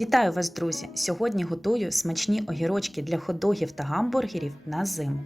Вітаю вас, друзі! Сьогодні готую смачні огірочки для ходогів та гамбургерів на зиму.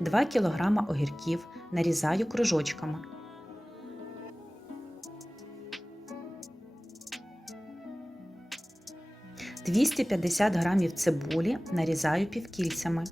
2 кг огірків нарізаю кружочками. – 250 г цибулі нарізаю півкільцями.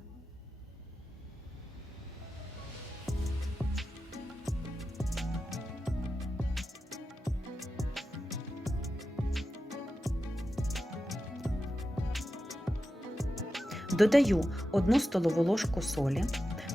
Додаю 1 столову ложку солі,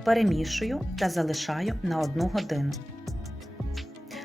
перемішую та залишаю на 1 годину.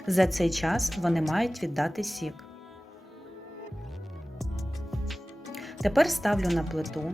За цей час вони мають віддати сік. Тепер ставлю на плиту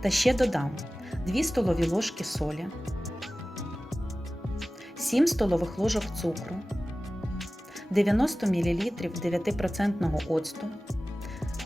та ще додам 2 столові ложки солі, 7 столових ложок цукру, 90 мл 9% оцту,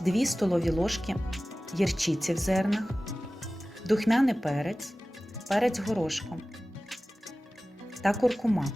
2 столові ложки гірчиці в зернах, духмяний перець, перець горошком та куркума.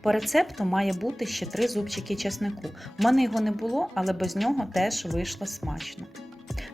По рецепту має бути ще 3 зубчики чеснику. У мене його не було, але без нього теж вийшло смачно.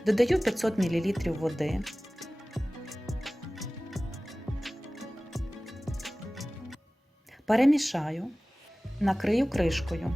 Додаю 500 мл води. Перемішаю, накрию кришкою.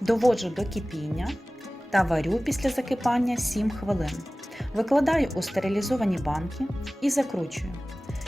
Доводжу до кипіння та варю після закипання 7 хвилин. Викладаю у стерилізовані банки і закручую.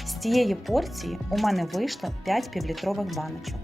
З цієї порції у мене вийшло 5 півлітрових баночок.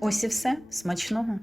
Ось і все. Смачного!